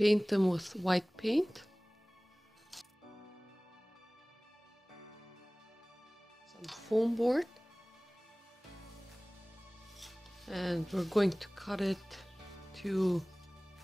paint them with white paint. Some foam board. And we're going to cut it to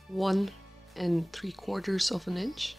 one and three quarters of an inch.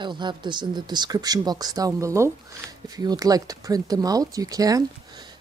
I will have this in the description box down below. If you would like to print them out, you can.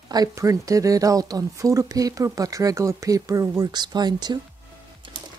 I printed it out on photo paper, but regular paper works fine too.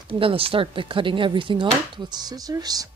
I'm gonna start by cutting everything out with scissors.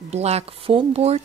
Black foam board